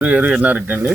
ఏరు ఎన్నారెడ్డి అండి?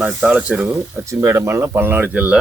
నాకు తాళ చెరువు అచ్చింపేట మండలం పల్నాడు జిల్లా.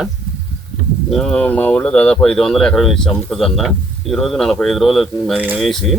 మేము మా ఊళ్ళో దాదాపు ఐదు వందల ఎకరం వేసి అమ్ముతుందన్న ఈరోజు నలభై ఐదు రోజులు అవుతుంది మేము వేసి.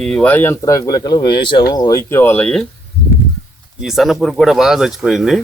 ఈ వాయు యంత్ర గుళికలు వేసాము వైకే వాళ్ళవి. ఈ సన్న పురుగు కూడా బాగా చచ్చిపోయింది.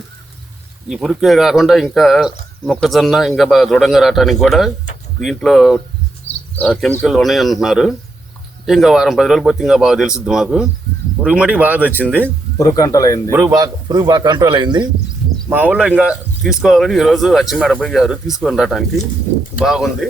ఈ పురుగుకే కాకుండా ఇంకా మొక్కజొన్న ఇంకా బాగా దృఢంగా రావడానికి కూడా దీంట్లో కెమికల్ ఉన్నాయి అంటున్నారు. ఇంకా వారం పది రోజులు పోతే ఇంకా బాగా తెలుసుద్ది మాకు. పురుగు మడి బాగా వచ్చింది పురుగు కంట్రోల్ అయింది పురుగు బాగా పురుగు బాగా కంట్రోల్ అయింది. మా ఊళ్ళో ఇంకా తీసుకోవాలని ఈరోజు అచ్చిమేడ పోయారు తీసుకొని రావడానికి బాగుంది.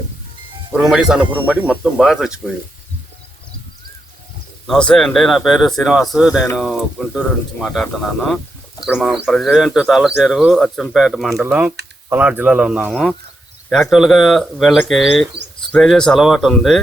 పురుగుమడి సన్న పురుగుమడి మొత్తం బాగా చచ్చిపోయింది. నమస్తే అండి నా పేరు శ్రీనివాస్. నేను గుంటూరు నుంచి మాట్లాడుతున్నాను. ఇప్పుడు మనం ప్రజెంట్ తాళ్ళచేరువు అచ్చంపేట మండలం పల్నాడు జిల్లాలో ఉన్నాము. యాక్చువల్గా వీళ్ళకి స్ప్రే చేసే అలవాటు ఉంది.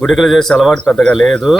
గుడికలు చేసే అలవాటు పెద్దగా లేదు.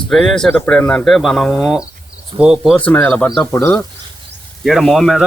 స్ప్రే చేసేటప్పుడు ఏంటంటే మనము పో పోర్స్ మీద ఇలా పడ్డప్పుడు ఈడ మొహం మీద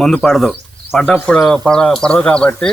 మందు పడదు. పడ్డప్పుడు పడ పడదు కాబట్టి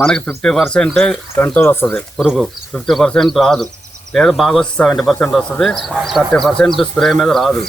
మనకి ఫిఫ్టీ పర్సెంట్ కంట్రోల్ వస్తుంది. పురుగు ఫిఫ్టీ పర్సెంట్ రాదు. లేదా బాగా వస్తే సెవెంటీ పర్సెంట్ వస్తుంది థర్టీ పర్సెంట్ స్ప్రే మీద రాదు.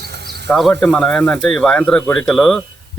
కాబట్టి మనం ఏంటంటే ఈ వాయంత్ర గుడికలు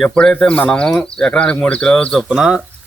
ఎప్పుడైతే మనము ఎకరానికి మూడు కిలోల చొప్పున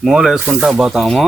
మూలు వేసుకుంటా పోతామో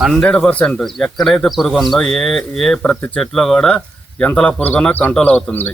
హండ్రెడ్ పర్సెంట్ ఎక్కడైతే పురుగు ఉందో ఏ ఏ ప్రతి చెట్లో కూడా ఎంతలా పురుగున్నా కంట్రోల్ అవుతుంది.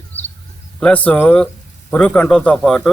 ప్లస్ పురుగు కంట్రోల్తో పాటు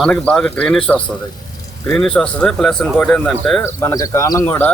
మనకి బాగా గ్రీనిష్ వస్తుంది. గ్రీనిష్ వస్తుంది ప్లస్ ఇంకోటి ఏంటంటే మనకి కాండం కూడా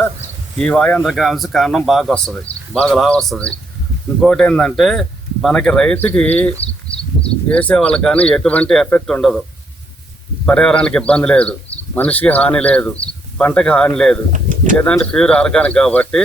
ఈ వాయాంధ్ర గ్రామ్స్ కాండం బాగా వస్తుంది బాగా లావు వస్తుంది. ఇంకోటి ఏంటంటే మనకి రైతుకి వేసే వాళ్ళకి కానీ ఎటువంటి ఎఫెక్ట్ ఉండదు. పర్యావరణానికి ఇబ్బంది లేదు మనిషికి హాని లేదు పంటకి హాని లేదు. లేదంటే ప్యూర్ ఆర్గానిక్ కాబట్టి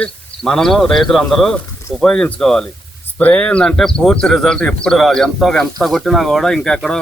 మనము రైతులందరూ ఉపయోగించుకోవాలి. స్ప్రే ఏంటంటే పూర్తి రిజల్ట్ ఎప్పుడు రాదు. ఎంత ఎంత కొట్టినా కూడా ఇంకెక్కడో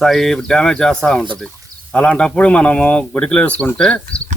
సాయి డ్యామేజ్ చేస్తూ ఉంటుంది. అలాంటప్పుడు మనము గుడికలు వేసుకుంటే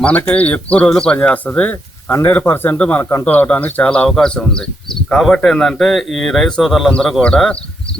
మనకి ఎక్కువ రోజులు పనిచేస్తుంది హండ్రెడ్ పర్సెంట్ మనకు కంట్రోల్ అవడానికి చాలా అవకాశం ఉంది. కాబట్టి ఏంటంటే ఈ రైతు సోదరులందరూ కూడా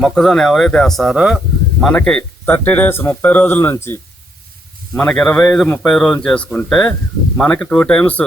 మొక్కజొన్న ఎవరైతే వేస్తారో మనకి థర్టీ డేస్ ముప్పై రోజుల నుంచి మనకి ఇరవై ఐదు ముప్పై రోజులు చేసుకుంటే మనకి టూ టైమ్స్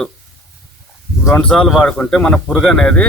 రెండు సార్లు వాడుకుంటే మన పురుగు అనేది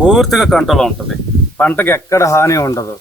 పూర్తిగా కంట్రోల్ ఉంటుంది. పంటకి ఎక్కడ హాని ఉండదు.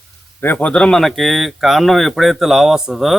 రేపు పొద్దున మనకి కాండం ఎప్పుడైతే లావు వస్తుందో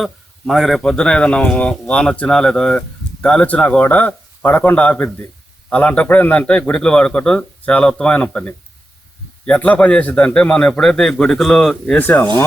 మనకి రేపు పొద్దున ఏదైనా వాన వచ్చినా లేదా గాలి వచ్చినా కూడా పడకుండా ఆపిద్ది. అలాంటప్పుడు ఏంటంటే గుడికలు వాడుకోవటం చాలా ఉత్తమమైన పని. ఎట్లా పనిచేసిద్ది అంటే మనం ఎప్పుడైతే ఈ గుడికలు వేసామో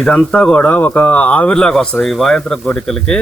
ఇదంతా కూడా ఒక ఆవిరిలాగా వస్తుంది. ఈ వాయంత్ర గుడికలకి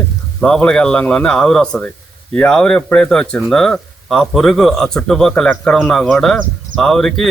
లోపలికి వెళ్ళంలోనే ఆవిరి వస్తుంది. ఈ ఆవిరి ఎప్పుడైతే వచ్చిందో ఆ పురుగు ఆ చుట్టుపక్కల ఎక్కడ ఉన్నా కూడా ఆవిరికి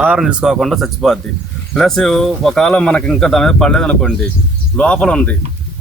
ఆహారం తీసుకోకుండా చచ్చిపోద్ది. ప్లస్ ఒకవేళ మనకి ఇంకా దాని మీద పడలేదనుకోండి లోపల ఉంది.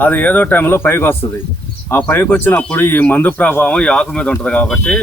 అది ఏదో టైంలో పైకి వస్తుంది. ఆ పైకి వచ్చినప్పుడు ఈ మందు ప్రభావం ఈ ఆకు మీద ఉంటుంది కాబట్టి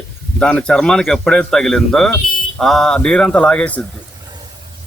దాని చర్మానికి ఎప్పుడైతే తగిలిందో ఆ నీరంతా లాగేసిద్ది.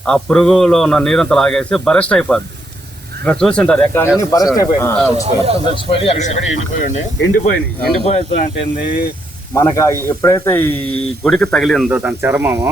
ఆ పురుగులో ఉన్న నీరంతా లాగేసి బరెస్ట్ అయిపోద్ది. ఇక్కడ చూసింటారు ఎక్కడ బరెస్ట్ అయిపోయింది. ఎండిపోయండి ఎండిపోయింది ఎండిపోయింది అంటే ఏంది? మనకు ఎప్పుడైతే ఈ గుడికి తగిలిందో దాని చర్మము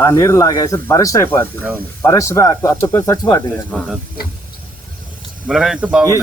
ఆ నీరు లాగేసి బరెస్ట్ అయిపోద్ది. బరెస్ట్ అచ్చుకొని చచ్చిపోద్ది.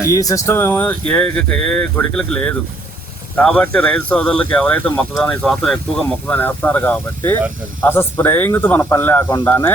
ఈ- సిస్టమ్ ఏమో ఏ ఏ గుడికలకు లేదు. కాబట్టి రైతు సోదరులకు ఎవరైతే మొక్కదాని ఈ సంవత్సరం ఎక్కువగా మొక్కదాని వేస్తున్నారు కాబట్టి అసలు స్ప్రేయింగ్తో మన పని లేకుండానే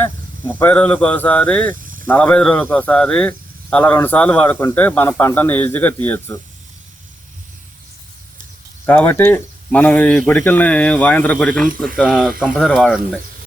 ముప్పై రోజులకు ఒకసారి నలభై ఐదు రోజులకు ఒకసారి అలా రెండు సార్లు వాడుకుంటే మన పంటను ఈజీగా తీయచ్చు. కాబట్టి మనం ఈ గుడికల్ని వాయంత్ర గుడికల్ని కంపల్సరీ వాడండి.